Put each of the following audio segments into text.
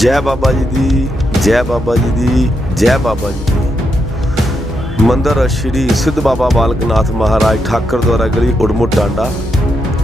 ਜੈ ਬਾਬਾ ਜੀ ਦੀ, ਜੈ ਬਾਬਾ ਜੀ ਦੀ, ਜੈ ਬਾਬਾ ਜੀ ਦੀ। ਮੰਦਰ ਸ਼੍ਰੀ ਸਿੱਧ ਬਾਬਾ ਬਾਲਕਨਾਥ ਮਹਾਰਾਜ ਠਾਕਰ ਦੁਆਰਾ ਗਲੀ ਉੜਮੁੜ ਟਾਂਡਾ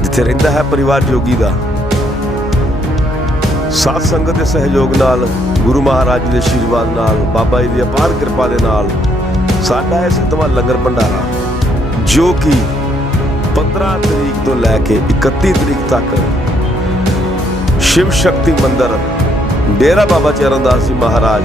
ਜਿੱਥੇ ਰਹਿੰਦਾ ਹੈ ਪਰਿਵਾਰ ਜੋਗੀ ਦਾ। ਸਾਧ ਸੰਗਤ ਦੇ ਸਹਿਯੋਗ ਨਾਲ, ਗੁਰੂ ਮਹਾਰਾਜ ਜੀ ਦੇ ਆਸ਼ੀਰਵਾਦ ਨਾਲ, ਬਾਬਾ ਜੀ ਦੀ ਅਪਾਰ ਕਿਰਪਾ ਦੇ ਨਾਲ, ਸਾਡਾ ਇਹ ਸਤਵਾਂ ਲੰਗਰ ਭੰਡਾਰਾ, ਜੋ ਕਿ 15 ਤਰੀਕ ਤੋਂ ਲੈ ਕੇ 31 ਤਰੀਕ ਤੱਕ ਸ਼ਿਵ ਸ਼ਕਤੀ ਮੰਦਿਰ ਡੇਰਾ ਬਾਬਾ ਚਰਨਦਾਸ ਜੀ ਮਹਾਰਾਜ,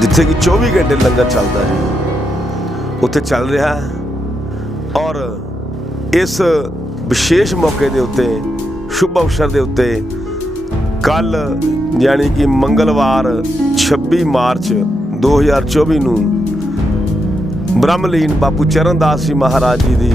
ਜਿੱਥੇ ਕਿ 24 ਘੰਟੇ ਲੰਗਰ ਚੱਲਦਾ ਹੈ ਉੱਥੇ ਚੱਲ ਰਿਹਾ ਹੈ ਔਰ ਇਸ ਵਿਸ਼ੇਸ਼ ਮੌਕੇ ਦੇ ਉੱਤੇ, ਸ਼ੁਭ ਅਵਸਰ ਦੇ ਉੱਤੇ, ਕੱਲ ਯਾਨੀ ਕਿ ਮੰਗਲਵਾਰ 26 ਮਾਰਚ 2024 ਨੂੰ ਬ੍ਰਹਮਲੀਨ ਬਾਪੂ ਚਰਨਦਾਸ ਜੀ ਮਹਾਰਾਜ ਜੀ ਦੀ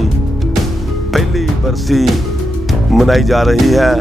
ਪਹਿਲੀ ਬਰਸੀ ਮਨਾਈ ਜਾ ਰਹੀ ਹੈ।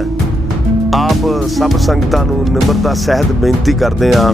ਆਪ ਸਭ ਸੰਗਤਾਂ ਨੂੰ ਨਿਮਰਤਾ, ਸਹਿਤ ਬੇਨਤੀ ਕਰਦੇ ਹਾਂ।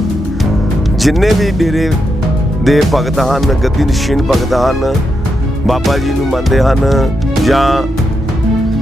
ਜਿੰਨੇ ਵੀ ਡੇਰੇ ਦੇ ਭਗਤ ਹਨ ਗੱਦੀ ਨਿਸ਼ੀਨ ਭਗਤ ਹਨ, ਬਾਬਾ ਜੀ ਨੂੰ ਮੰਨਦੇ ਹਨ ਜਾਂ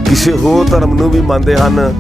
ਕਿਸੇ ਹੋਰ ਧਰਮ ਨੂੰ ਵੀ ਮੰਨਦੇ ਹਨ,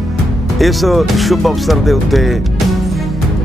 ਇਸ ਸ਼ੁਭ ਅਵਸਰ ਦੇ ਉੱਤੇ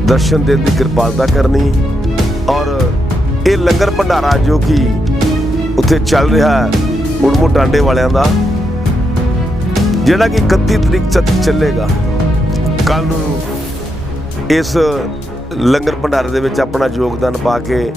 ਦਰਸ਼ਨ ਦੇਣ ਦੀ ਕਿਰਪਾਲਤਾ ਕਰਨੀ ਔਰ ਇਹ ਲੰਗਰ ਭੰਡਾਰਾ ਜੋ ਕਿ ਉੱਥੇ ਚੱਲ ਰਿਹਾ ਹੈ ਉੜਮੋ ਟਾਂਡੇ ਵਾਲਿਆਂ ਦਾ, ਜਿਹੜਾ ਕਿ 31 ਤਰੀਕ ਤੱਕ ਚੱਲੇਗਾ। ਕੱਲ ਨੂੰ ਇਸ ਲੰਗਰ ਭੰਡਾਰੇ ਦੇ ਵਿੱਚ ਆਪਣਾ ਯੋਗਦਾਨ ਪਾ ਕੇ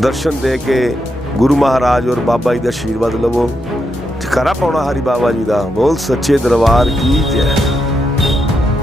ਦਰਸ਼ਨ ਦੇ ਕੇ ਗੁਰੂ ਮਹਾਰਾਜ ਔਰ ਬਾਬਾ ਜੀ ਦਾ ਆਸ਼ੀਰਵਾਦ ਲਵੋ। ਠਕਰਾ ਪਾਉਣਾ ਹਰੀ ਬਾਬਾ ਜੀ ਦਾ। ਬੋਲ ਸੱਚੇ ਦਰਬਾਰ ਕੀ ਜੈ।